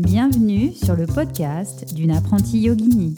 Bienvenue sur le podcast d'une apprentie yogini.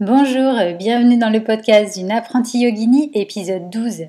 Bonjour, bienvenue dans le podcast d'une apprentie yogini, épisode 12.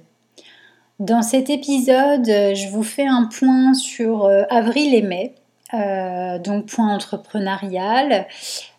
Dans cet épisode, je vous fais un point sur euh, avril et mai, euh, donc point entrepreneurial,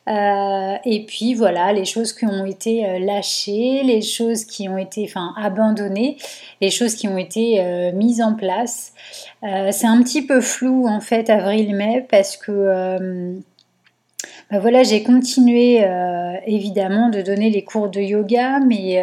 euh, et puis voilà, les choses qui ont été euh, lâchées, les choses qui ont été enfin, abandonnées, les choses qui ont été euh, mises en place. c'est un petit peu flou en fait avril-mai parce que ben voilà, j'ai continué évidemment de donner les cours de yoga, mais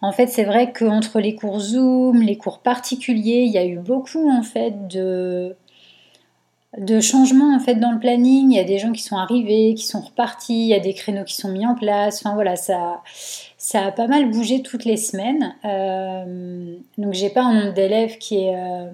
en fait c'est vrai qu'entre les cours Zoom, les cours particuliers, il y a eu beaucoup en fait de de changements en fait dans le planning. Il y a des gens qui sont arrivés, qui sont repartis, il y a des créneaux qui sont mis en place. Enfin voilà, ça, ça a pas mal bougé toutes les semaines. Euh, donc j'ai pas un nombre d'élèves qui est euh,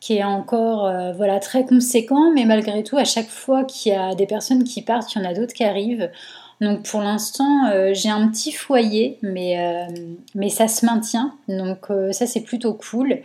qui est encore euh, voilà très conséquent, mais malgré tout, à chaque fois qu'il y a des personnes qui partent, il y en a d'autres qui arrivent. Donc pour l'instant, j'ai un petit foyer, mais, mais ça se maintient. Donc ça, c'est plutôt cool.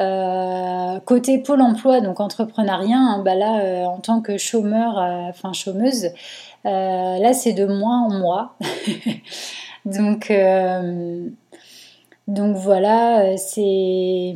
Euh, côté Pôle emploi, donc entrepreneuriat, hein, bah là, euh, en tant que chômeur, euh, enfin chômeuse, là c'est de mois en mois. donc, donc voilà, c'est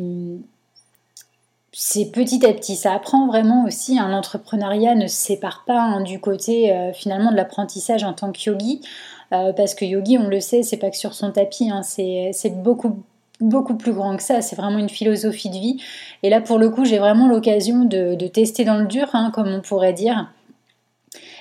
c'est petit à petit. Ça apprend vraiment aussi. un hein, L'entrepreneuriat ne se sépare pas hein, du côté finalement de l'apprentissage en tant que yogi. parce que yogi, on le sait, c'est pas que sur son tapis, c'est beaucoup plus grand que ça, c'est vraiment une philosophie de vie. Et là, pour le coup, j'ai vraiment l'occasion de, tester dans le dur, hein, comme on pourrait dire.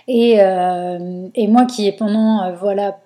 Et, euh, moi qui ai pendant, euh, voilà,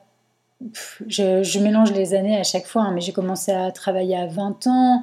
je, mélange les années à chaque fois, hein, mais j'ai commencé à travailler à 20 ans,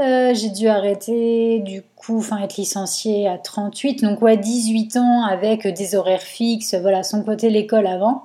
euh, j'ai dû arrêter, du coup, enfin être licenciée à 38, donc ouais, 18 ans avec des horaires fixes, voilà, son côté l'école avant,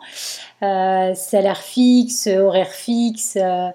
euh, salaire fixe, horaire fixe, euh,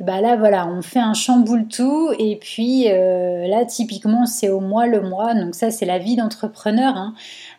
bah là voilà, on fait un chamboule tout, et puis là typiquement c'est au mois le mois, donc ça c'est la vie d'entrepreneur, hein.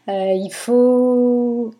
il faut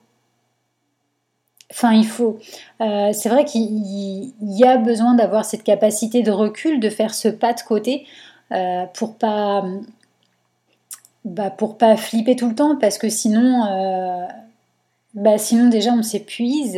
Enfin, il faut. Euh, c'est vrai qu'il y a besoin d'avoir cette capacité de recul, de faire ce pas de côté euh, pour pas, bah, pour pas flipper tout le temps, parce que sinon, euh, bah, sinon déjà on s'épuise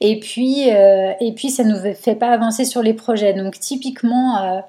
et puis et puis ça nous fait pas avancer sur les projets. Donc typiquement,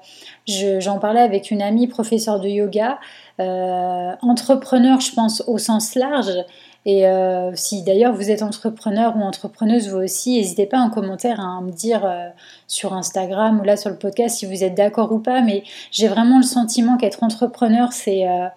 j'en parlais avec une amie professeure de yoga, entrepreneur, je pense au sens large. Et euh, si d'ailleurs vous êtes entrepreneur ou entrepreneuse vous aussi, n'hésitez pas en commentaire à me dire euh, sur Instagram ou là sur le podcast si vous êtes d'accord ou pas. Mais j'ai vraiment le sentiment qu'être entrepreneur, c'est... Euh,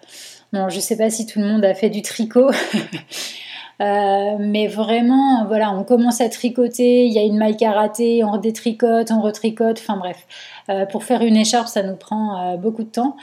bon, je sais pas si tout le monde a fait du tricot. mais vraiment, voilà, on commence à tricoter, il y a une maille karaté, on détricote, on retricote, enfin bref. Euh, pour faire une écharpe, ça nous prend euh, beaucoup de temps.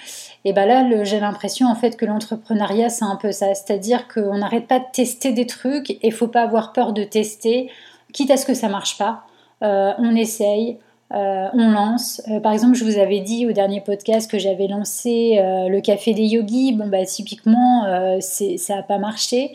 Et ben là, j'ai l'impression en fait que l'entrepreneuriat, c'est un peu ça. C'est-à-dire qu'on n'arrête pas de tester des trucs et faut pas avoir peur de tester, quitte à ce que ça marche pas. Euh, on essaye. on lance. par exemple, je vous avais dit au dernier podcast que j'avais lancé le café des yogis. Bon, bah, typiquement, ça n'a pas marché.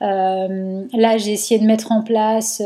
Là, j'ai essayé de mettre en place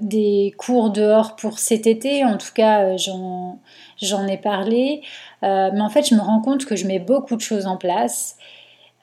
des cours dehors pour cet été. En tout cas, j'en j'en ai parlé, euh, mais en fait je me rends compte que je mets beaucoup de choses en place,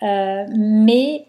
euh, mais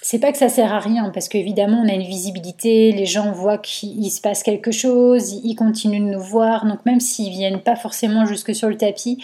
c'est pas que ça sert à rien parce qu'évidemment on a une visibilité, les gens voient qu'il se passe quelque chose, ils continuent de nous voir, donc même s'ils viennent pas forcément jusque sur le tapis,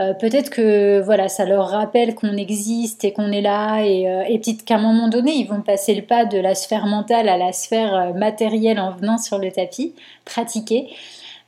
euh, peut-être que voilà, ça leur rappelle qu'on existe et qu'on est là, et, et peut-être qu'à un moment donné, ils vont passer le pas de la sphère mentale à la sphère matérielle en venant sur le tapis, pratiquer.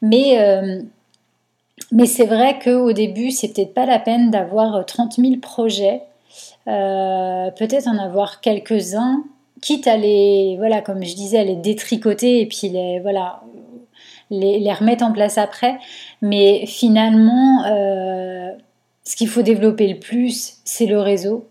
Mais, euh, mais c'est vrai qu'au début, c'est peut-être pas la peine d'avoir 30 euh, 000 projets. Euh, peut-être en avoir quelques-uns, quitte à les, voilà, comme je disais, à les détricoter et puis les, voilà, les remettre en place après. Mais finalement, ce qu'il faut développer le plus, c'est le réseau.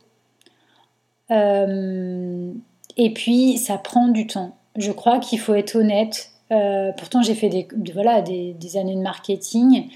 et puis, ça prend du temps. Je crois qu'il faut être honnête. Euh, pourtant, j'ai fait des, voilà, des, années de marketing.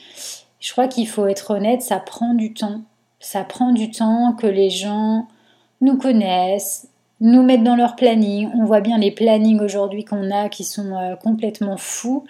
Je crois qu'il faut être honnête, ça prend du temps. Ça prend du temps que les gens nous connaissent, nous mettent dans leur planning. On voit bien les plannings aujourd'hui qu'on a qui sont euh, complètement fous.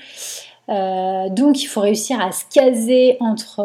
Euh, donc il faut réussir à se caser entre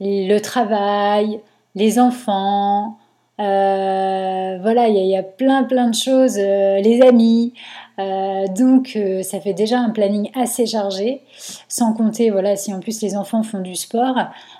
le travail, les enfants, euh, voilà, il y, a plein plein de choses, euh, les amis. Euh, donc ça fait déjà un planning assez chargé, sans compter voilà si en plus les enfants font du sport,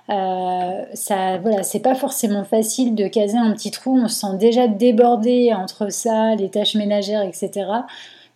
ça voilà c'est pas forcément facile de caser un petit trou. On se sent déjà débordé entre ça, les tâches ménagères, etc.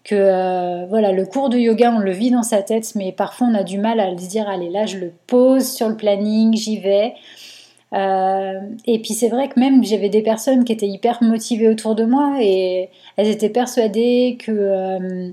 Que voilà le cours de yoga on le vit dans sa tête, mais parfois on a du mal à se dire allez là je le pose sur le planning, j'y vais. Euh, et puis c'est vrai que même j'avais des personnes qui étaient hyper motivées autour de moi et elles étaient persuadées que euh,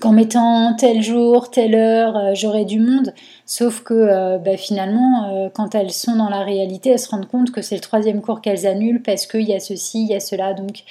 qu'en mettant tel jour, telle heure, euh, j'aurais du monde. Sauf que bah, finalement, quand elles sont dans la réalité, elles se rendent compte que c'est le troisième cours qu'elles annulent parce qu'il y a ceci, il y a cela. Donc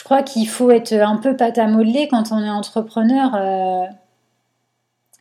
je crois qu'il faut être un peu pâte à modeler quand on est entrepreneur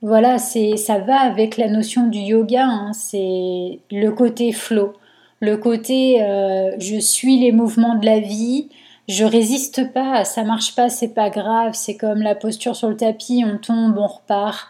voilà, c'est ça va avec la notion du yoga. Hein. c'est le côté flow, le côté euh, je suis les mouvements de la vie. Je résiste pas, ça marche pas, c'est pas grave. C'est comme la posture sur le tapis, on tombe, on repart.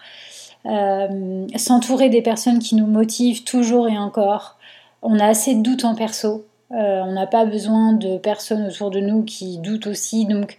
Euh, s'entourer des personnes qui nous motivent toujours et encore. On a assez de doutes en perso. Euh, on n'a pas besoin de personnes autour de nous qui doutent aussi. Donc,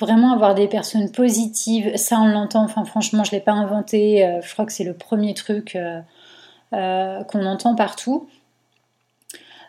vraiment avoir des personnes positives, ça on l'entend, enfin franchement je ne l'ai pas inventé, euh, je crois que c'est le premier truc euh, qu'on entend partout.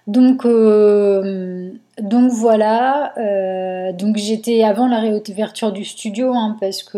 Donc, voilà, donc j'étais avant la réouverture du studio hein, parce que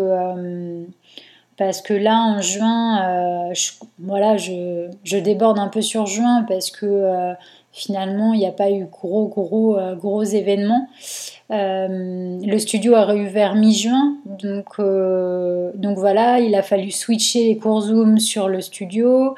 là en juin, je, je, déborde un peu sur juin parce que finalement il n'y a pas eu gros gros gros événements. Euh, le studio a réouvert mi-juin, donc, euh, donc voilà, il a fallu switcher les cours Zoom sur le studio,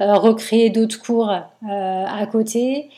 euh, recréer d'autres cours à côté.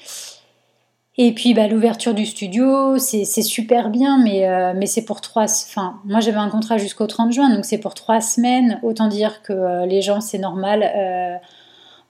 Et puis bah, l'ouverture du studio, c'est super bien, mais, mais c'est pour trois... Enfin, moi j'avais un contrat jusqu'au 30 juin, donc c'est pour trois semaines. Autant dire que les gens, c'est normal.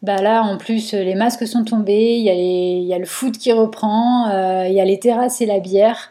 Bah là, en plus, les masques sont tombés, il y, a le foot qui reprend, il y a les terrasses et la bière.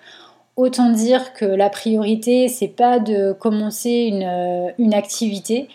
Autant dire que la priorité, c'est pas de commencer une, euh, activité.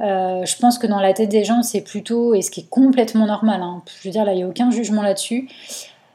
Euh, je pense que dans la tête des gens, c'est plutôt, et ce qui est complètement normal, hein, je veux dire, là, il n'y a aucun jugement là-dessus.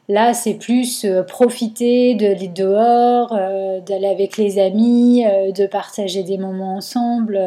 Là, c'est plus euh, profiter d'aller dehors, d'aller avec les amis, de partager des moments ensemble,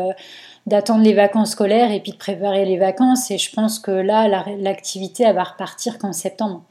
d'attendre les vacances scolaires et puis de préparer les vacances. Et je pense que là, l'activité, elle va repartir qu'en septembre.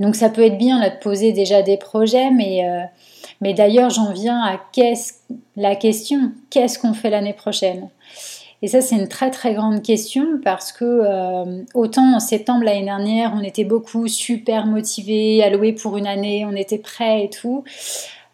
Donc ça peut être bien là, de poser déjà des projets, mais, euh, mais d'ailleurs j'en viens à qu'est-ce, la question, qu'est-ce qu'on fait l'année prochaine? Et ça c'est une très très grande question parce que euh, autant en septembre l'année dernière on était beaucoup super motivés, alloués pour une année, on était prêts et tout.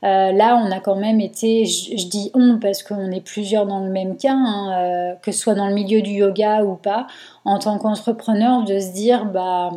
Euh, là, on a quand même été, je, dis on parce qu'on est plusieurs dans le même cas, hein, que ce soit dans le milieu du yoga ou pas, en tant qu'entrepreneur, de se dire, bah,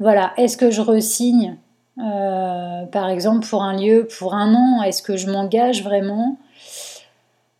voilà, est-ce que je resigne, euh, par exemple, pour un lieu, pour un an? Est-ce que je m'engage vraiment?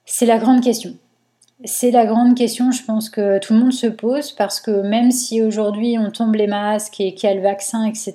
C'est la grande question. C'est la grande question, je pense que tout le monde se pose parce que même si aujourd'hui on tombe les masques et qu'il y a le vaccin, etc.,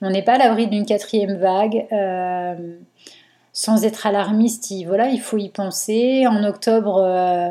on n'est pas à l'abri d'une quatrième vague. Euh, sans être alarmiste, il, voilà, il faut y penser. En octobre, euh,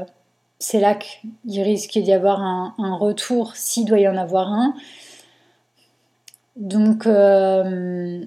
c'est là qu'il risque d'y avoir un retour, s'il doit y en avoir un. Donc, euh,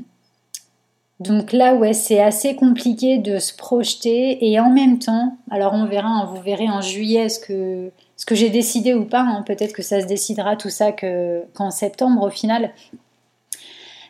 donc là, ouais, c'est assez compliqué de se projeter et en même temps, alors on verra, hein, vous verrez en juillet ce que, j'ai décidé ou pas. Hein. Peut-être que ça se décidera tout ça qu'en septembre au final.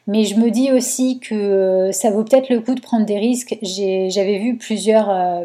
Mais je me dis aussi que ça vaut peut-être le coup de prendre des risques. J'avais vu plusieurs, euh,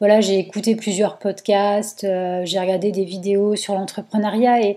voilà, j'ai écouté plusieurs podcasts, euh, j'ai regardé des vidéos sur l'entrepreneuriat et,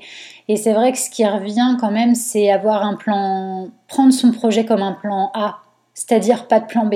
et c'est vrai que ce qui revient quand même, c'est avoir un plan, prendre son projet comme un plan A, c'est-à-dire pas de plan B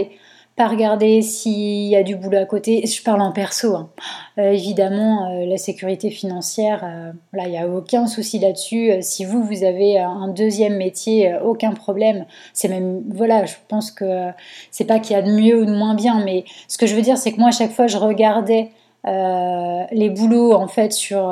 pas regarder s'il y a du boulot à côté. Je parle en perso. Hein. Euh, évidemment, euh, la sécurité financière, euh, il n'y a aucun souci là-dessus. si vous, vous avez un deuxième métier, aucun problème. C'est même, voilà, je pense que c'est pas qu'il y a de mieux ou de moins bien, mais ce que je veux dire, c'est que moi, à chaque fois, je regardais les boulots en fait sur,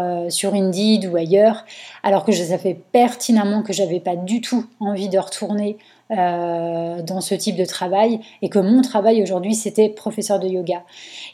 Indeed ou ailleurs, alors que je savais pertinemment que j'avais pas du tout envie de retourner euh, dans ce type de travail et que mon travail aujourd'hui c'était professeur de yoga.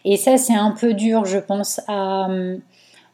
Et ça c'est un peu dur je pense à,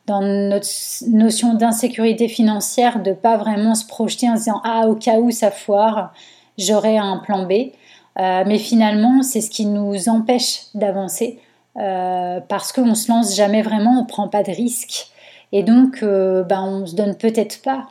dans notre notion d'insécurité financière, de pas vraiment se projeter en se disant ah au cas où ça foire, j'aurai un plan B. Euh, mais finalement, c'est ce qui nous empêche d'avancer euh, parce qu'on se lance jamais vraiment, on prend pas de risques et donc euh, ben, on se donne peut-être pas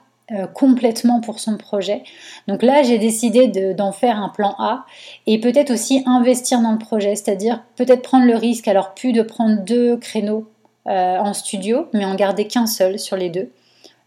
complètement pour son projet. Donc là, j'ai décidé d'en faire un plan A et peut-être aussi investir dans le projet, c'est-à-dire peut-être prendre le risque, alors plus de prendre deux créneaux en studio, mais en garder qu'un seul sur les deux.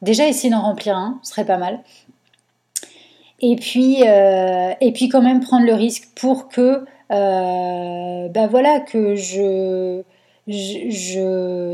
Déjà, essayer d'en remplir un, ce serait pas mal. Et puis, euh, quand même prendre le risque pour que, euh, bah voilà, que je,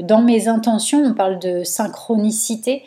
dans mes intentions, on parle de synchronicité.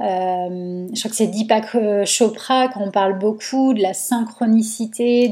Euh, je crois que c'est Deepak Chopra qu'on parle beaucoup de la synchronicité,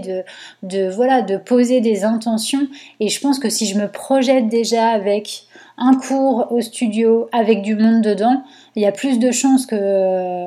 de, voilà, de poser des intentions. Et je pense que si je me projette déjà avec un cours au studio, avec du monde dedans, il y a plus de chances que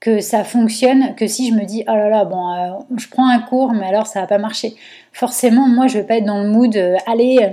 que ça fonctionne que si je me dis oh là là bon euh, je prends un cours mais alors ça va pas marcher forcément moi je vais pas être dans le mood euh, allez euh,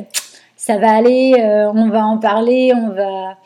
ça va aller on va en parler on va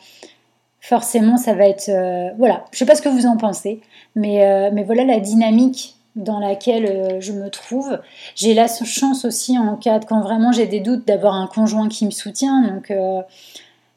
forcément ça va être voilà. Je sais pas ce que vous en pensez mais mais voilà la dynamique dans laquelle je me trouve. J'ai la chance aussi en cas de quand vraiment j'ai des doutes d'avoir un conjoint qui me soutient. Donc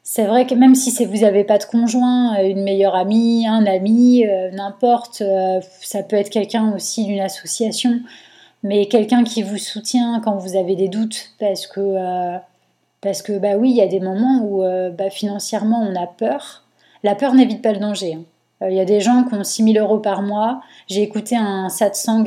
c'est vrai que même si vous n'avez pas de conjoint, euh, une meilleure amie, un ami, euh, n'importe, euh, ça peut être quelqu'un aussi d'une association, mais quelqu'un qui vous soutient quand vous avez des doutes, parce que, parce que bah oui, il y a des moments où bah, financièrement on a peur. La peur n'évite pas le danger. Hein. Il y a des gens qui ont 6 000 euros par mois. J'ai écouté un satsang.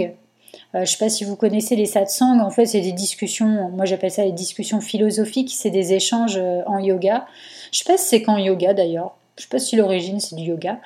je ne sais pas si vous connaissez les satsangs. En fait, c'est des discussions. Moi, j'appelle ça des discussions philosophiques. C'est des échanges en yoga. Je sais pas si c'est qu'en yoga d'ailleurs. Je sais pas si l'origine c'est du yoga.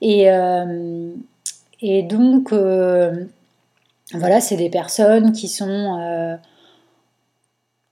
Et, euh, donc, euh, voilà, c'est des personnes qui sont. Euh,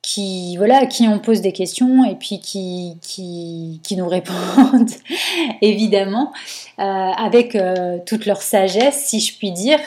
qui, voilà, qui on pose des questions et puis qui, qui, qui nous répondent, évidemment, avec toute leur sagesse, si je puis dire.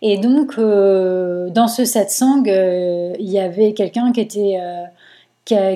Et donc, dans ce satsang, il y avait quelqu'un qui était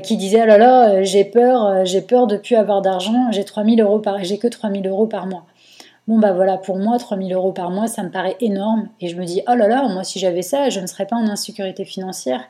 qui, disait oh là là euh, j'ai peur euh, j'ai peur de plus avoir d'argent j'ai 3000 euros par j'ai que 3000 euros par mois. Bon bah voilà pour moi 3000 euros par mois ça me paraît énorme. Et je me dis oh là là moi si j'avais ça je ne serais pas en insécurité financière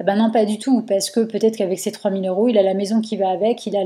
eh ben non pas du tout parce que peut-être qu'avec ces 3000 euros il a la maison qui va avec il a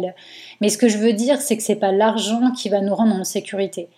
mais ce que je veux dire c'est que c'est pas l'argent qui va nous rendre en sécurité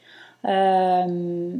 euh,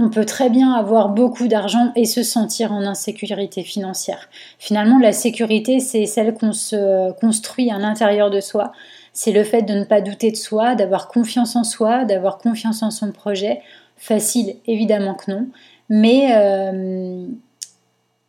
on peut très bien avoir beaucoup d'argent et se sentir en insécurité financière. Finalement, la sécurité, c'est celle qu'on se construit à l'intérieur de soi. C'est le fait de ne pas douter de soi, d'avoir confiance en soi, d'avoir confiance en son projet. Facile, évidemment que non. Mais, euh,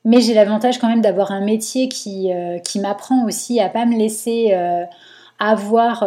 mais j'ai l'avantage quand même d'avoir un métier qui, euh, m'apprend aussi à pas me laisser euh, avoir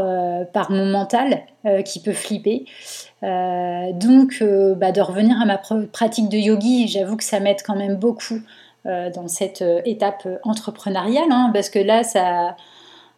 par mon mental qui peut flipper. Euh, donc, euh, bah, de revenir à ma pratique de yogi, j'avoue que ça m'aide quand même beaucoup euh, dans cette étape entrepreneuriale, hein, parce que là, ça,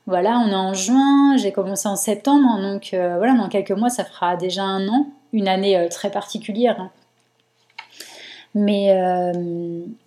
voilà, on est en juin, j'ai commencé en septembre, hein, donc voilà, dans quelques mois, ça fera déjà un an, une année très particulière. Hein. Mais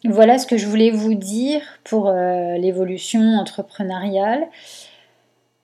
voilà ce que je voulais vous dire pour l'évolution entrepreneuriale.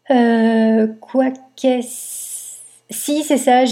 quoi qu'est-ce si, c'est ça.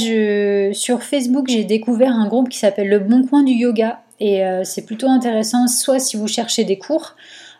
Sur Facebook, j'ai découvert un groupe qui s'appelle Le Bon Coin du Yoga. Et euh, c'est plutôt intéressant, soit si vous cherchez des cours,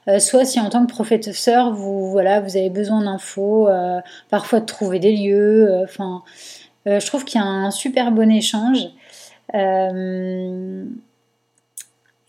euh, soit si en tant que professeur, vous, voilà, vous avez besoin d'infos, euh, parfois de trouver des lieux. Je trouve qu'il y a un super bon échange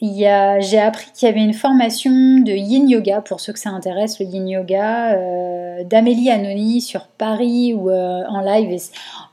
j'ai appris qu'il y avait une formation de yin yoga, pour ceux que ça intéresse, le yin yoga, euh, d'Amélie Anoni sur Paris ou euh, en live.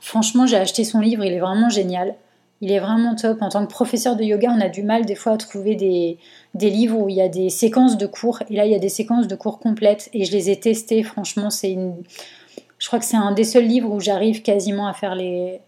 franchement, j'ai acheté son livre, il est vraiment génial. Il est vraiment top. En tant que professeur de yoga, on a du mal des fois à trouver des, des livres où il y a des séquences de cours. Et là, il y a des séquences de cours complètes et je les ai testées. Franchement, c'est une. Je crois que c'est un des seuls livres où j'arrive quasiment à faire les,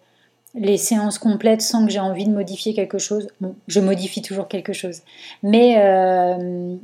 les séances complètes sans que j'ai envie de modifier quelque chose. Bon, je modifie toujours quelque chose. Mais, euh,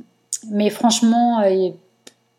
mais franchement, euh,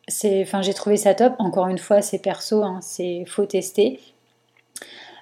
j'ai trouvé ça top. Encore une fois, c'est perso, hein, c'est faut tester.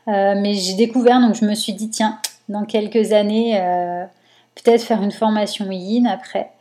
Euh, mais j'ai découvert, donc je me suis dit, tiens, dans quelques années, peut-être faire une formation yin après.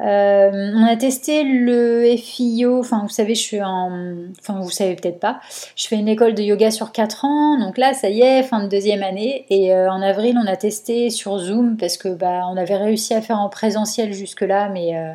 Euh, on a testé le FIO, enfin vous savez, je suis en, enfin vous savez peut-être pas, je fais une école de yoga sur 4 ans, donc là ça y est, fin de deuxième année, et euh, en avril on a testé sur Zoom parce que bah on avait réussi à faire en présentiel jusque là, mais euh,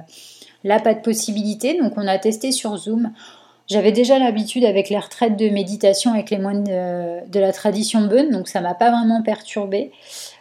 là pas de possibilité, donc on a testé sur Zoom. J'avais déjà l'habitude avec les retraites de méditation avec les moines de, la tradition bonne, donc ça m'a pas vraiment perturbé,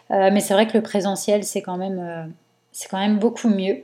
mais c'est vrai que le présentiel c'est quand même beaucoup mieux.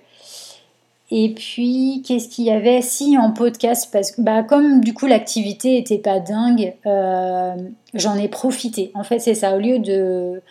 Et puis, qu'est-ce qu'il y avait Si, en podcast, parce que bah, comme du coup l'activité était pas dingue, euh, j'en ai profité. En fait, c'est ça. Au lieu de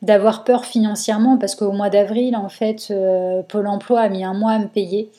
d'avoir peur financièrement, parce qu'au mois d'avril, en fait, euh, Pôle Emploi a mis un mois à me payer.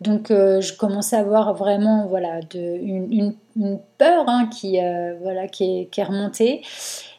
Donc, euh, je commençais à avoir vraiment voilà, de, une, peur hein, qui, voilà, qui, est, qui est remontée.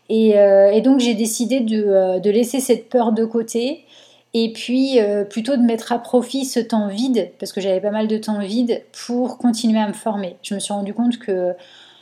Et, et donc, j'ai décidé de, de, laisser cette peur de côté et puis euh, plutôt de mettre à profit ce temps vide, parce que j'avais pas mal de temps vide, pour continuer à me former. Je me suis rendu compte que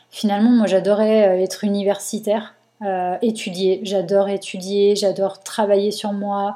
finalement, moi j'adorais euh, être universitaire, euh, étudier, j'adore étudier, j'adore travailler sur moi,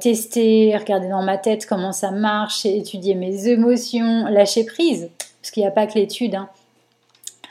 tester, regarder dans ma tête comment ça marche, étudier mes émotions, lâcher prise, parce qu'il n'y a pas que l'étude. Hein.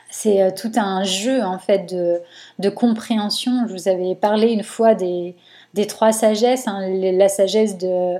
C'est tout un jeu en fait de, de compréhension. Je vous avais parlé une fois des, des trois sagesses, hein, la sagesse de,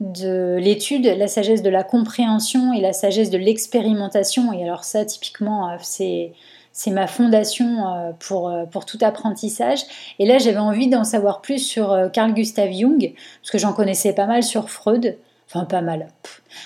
de l'étude, la sagesse de la compréhension et la sagesse de l'expérimentation. Et alors ça, typiquement, euh, c'est c'est ma fondation euh, pour, euh, pour tout apprentissage. Et là, j'avais envie d'en savoir plus sur Carl Gustav Jung, parce que j'en connaissais pas mal sur Freud. Enfin, pas mal.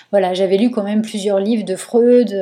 Voilà, j'avais lu quand même plusieurs livres de Freud.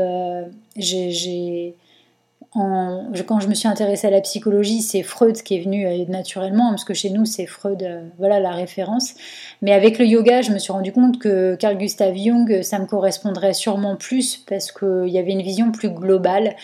j'ai quand je me suis intéressée à la psychologie, c'est Freud qui est venu euh, naturellement, parce que chez nous, c'est Freud, euh, voilà la référence. Mais avec le yoga, je me suis rendu compte que Carl Gustav Jung, ça me correspondrait sûrement plus, parce qu'il y avait une vision plus globale.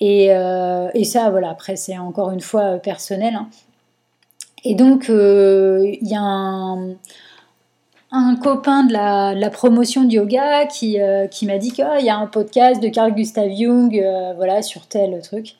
Et, euh, ça, voilà, après, c'est encore une fois personnel. Hein. Et donc, il y a un un copain de la, promotion du yoga qui, euh, qui m'a dit qu'il oh, y a un podcast de Carl Gustav Jung euh, voilà, sur tel truc.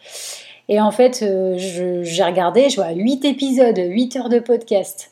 Et en fait, euh, j'ai regardé, je vois 8 épisodes, 8 heures de podcast.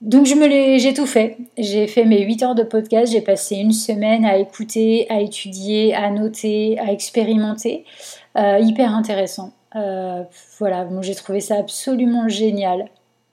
Donc je me j'ai tout fait. J'ai fait mes 8 heures de podcast, j'ai passé une semaine à écouter, à étudier, à noter, à expérimenter. hyper intéressant. voilà, j'ai trouvé ça absolument génial.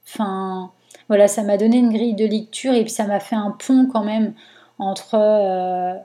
Enfin, voilà, ça m'a donné une grille de lecture et puis ça m'a fait un pont quand même entre. Euh,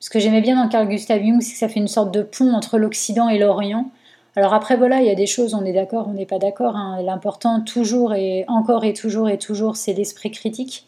ce que j'aimais bien dans Carl Gustav Jung, c'est que ça fait une sorte de pont entre l'Occident et l'Orient. Alors après, voilà, il y a des choses, on est d'accord, on n'est pas d'accord. Hein. L'important, toujours et encore et toujours et toujours, c'est l'esprit critique.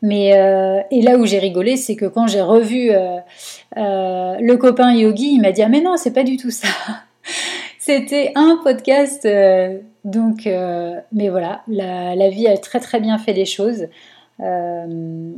Mais euh, et là où j'ai rigolé, c'est que quand j'ai revu euh, le copain Yogi, il m'a dit ah mais non, c'est pas du tout ça. C'était un podcast donc, euh, mais voilà, la, vie a très très bien fait les choses. Euh,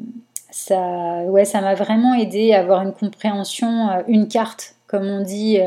ça, ouais, ça m'a vraiment aidé à avoir une compréhension, euh, une carte, comme on dit.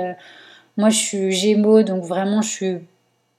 moi, je suis Gémeaux, donc vraiment, je suis,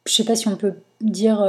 je sais pas si on peut dire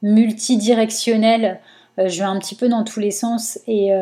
multidirectionnelle. je vais un petit peu dans tous les sens et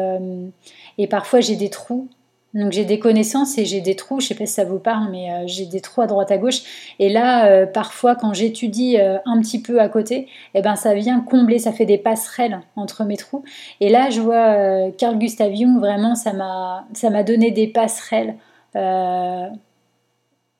parfois j'ai des trous donc j'ai des connaissances et j'ai des trous, je sais pas si ça vous parle, mais euh, j'ai des trous à droite à gauche. Et là, euh, parfois, quand j'étudie euh, un petit peu à côté, eh ben ça vient combler, ça fait des passerelles entre mes trous. Et là, je vois Carl Gustav Jung, vraiment, ça m'a, ça m'a donné des passerelles.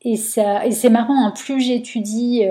et ça, et c'est marrant, hein, plus j'étudie,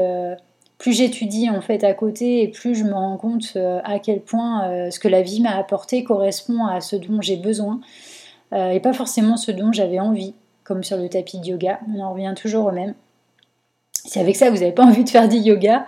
plus j'étudie en fait à côté, et plus je me rends compte à quel point ce que la vie m'a apporté correspond à ce dont j'ai besoin. Euh, et pas forcément ce dont j'avais envie, comme sur le tapis de yoga. On en revient toujours au même. Si avec ça vous n'avez pas envie de faire du yoga,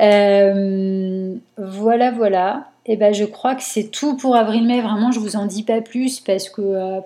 euh, voilà, voilà. Et eh ben je crois que c'est tout pour avril-mai. Vraiment, je vous en dis pas plus parce que euh,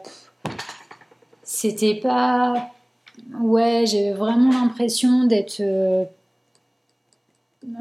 c'était pas. Ouais, j'ai vraiment l'impression d'être.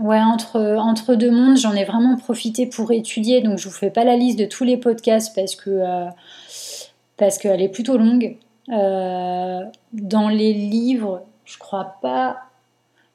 Ouais, entre, entre deux mondes, j'en ai vraiment profité pour étudier. Donc, je vous fais pas la liste de tous les podcasts parce que parce qu'elle est plutôt longue. Euh, dans les livres, je crois pas,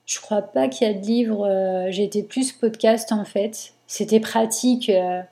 je crois pas qu'il y a de livres. Euh, j'ai été plus podcast en fait. C'était pratique. Euh,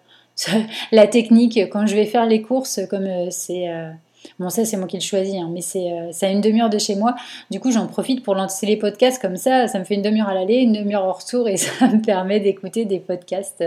la technique quand je vais faire les courses, comme c'est Bon, ça, c'est moi qui le choisis, hein, mais c'est ça a une demi-heure de chez moi. Du coup, j'en profite pour lancer les podcasts comme ça. Ça me fait une demi-heure à l'aller, une demi-heure au retour et ça me permet d'écouter des podcasts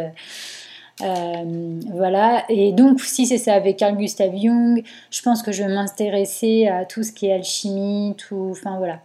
voilà, et donc si c'est ça avec Carl Gustav Jung, je pense que je vais m'intéresser à tout ce qui est alchimie, tout, enfin voilà.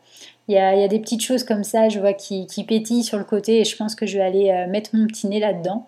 Il y, a, des petites choses comme ça, je vois, qui, pétillent sur le côté et je pense que je vais aller mettre mon petit nez là-dedans.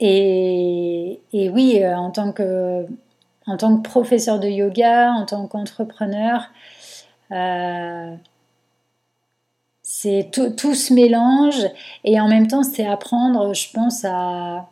Et, oui, euh, en tant, que, professeur de yoga, en tant qu'entrepreneur, euh, c'est tout, tout, se mélange et en même temps c'est apprendre, je pense, à,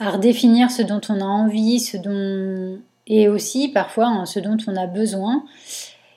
à redéfinir ce dont on a envie, ce dont et aussi parfois hein, ce dont on a besoin.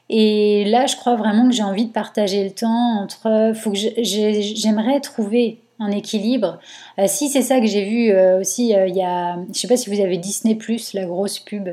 Et là, je crois vraiment que j'ai envie de partager le temps entre. Faut que j'aimerais trouver un équilibre. Euh, si c'est ça que j'ai vu euh, aussi, euh, il y a, je sais pas si vous avez Disney Plus, la grosse pub,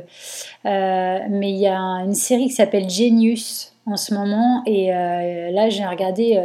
mais il y a une série qui s'appelle Genius en ce moment, et là j'ai regardé,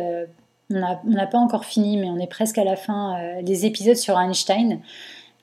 on n'a pas encore fini, mais on est presque à la fin des épisodes sur Einstein.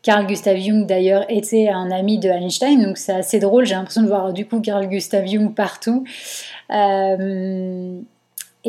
Carl Gustav Jung d'ailleurs était un ami de Einstein, donc c'est assez drôle. J'ai l'impression de voir du coup Carl Gustav Jung partout.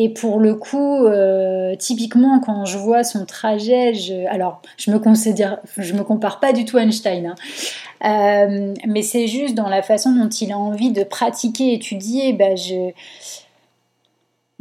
Et pour le coup, euh, typiquement, quand je vois son trajet, je, alors je me je me compare pas du tout à Einstein, hein. euh, mais c'est juste dans la façon dont il a envie de pratiquer, étudier. Bah, je,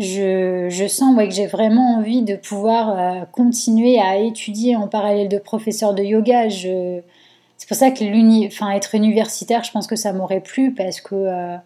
je, je sens que j'ai vraiment envie de pouvoir euh, continuer à étudier en parallèle de professeur de yoga. C'est pour ça que enfin, être universitaire, je pense que ça m'aurait plu parce que,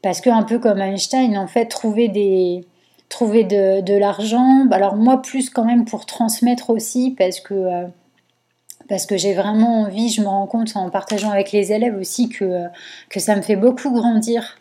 parce que un peu comme Einstein, en fait, trouver des trouver de, l'argent. Alors moi, plus quand même pour transmettre aussi, parce que, euh, que j'ai vraiment envie, je me rends compte en partageant avec les élèves aussi que, que ça me fait beaucoup grandir.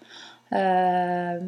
Euh,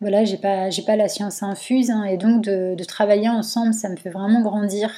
voilà, j'ai pas, pas la science infuse, hein, et donc de, travailler ensemble, ça me fait vraiment grandir.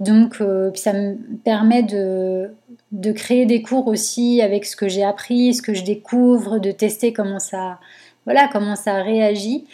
Donc, euh, ça me permet de, de créer des cours aussi avec ce que j'ai appris, ce que je découvre, de tester comment ça, voilà, comment ça réagit.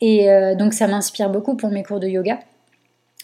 Et euh, donc ça m'inspire beaucoup pour mes cours de yoga.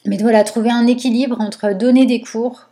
Mais voilà, trouver un équilibre entre donner des cours,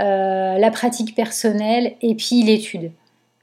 euh, la pratique personnelle et puis l'étude.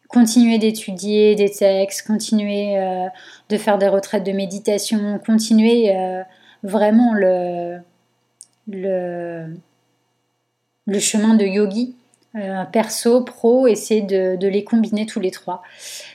Continuer d'étudier des textes, continuer euh, de faire des retraites de méditation, continuer vraiment le, chemin de yogi, perso, pro, essayer de, les combiner tous les trois.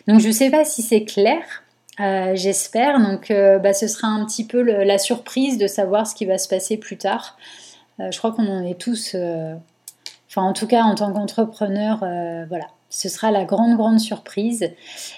Donc je ne sais pas si c'est clair, euh, j'espère. Donc, euh, bah, ce sera un petit peu la surprise de savoir ce qui va se passer plus tard. Euh, je crois qu'on en est tous, enfin, en tout cas, en tant qu'entrepreneur, voilà. Ce sera la grande, grande surprise.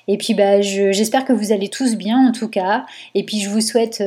Et puis, bah, j'espère que vous allez tous bien, en tout cas. Et puis, je vous souhaite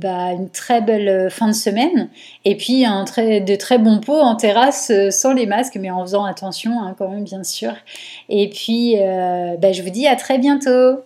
bah, une très belle fin de semaine. Et puis, de très bons pots en terrasse, sans les masques, mais en faisant attention, hein, quand même, bien sûr. Et puis, bah, je vous dis à très bientôt.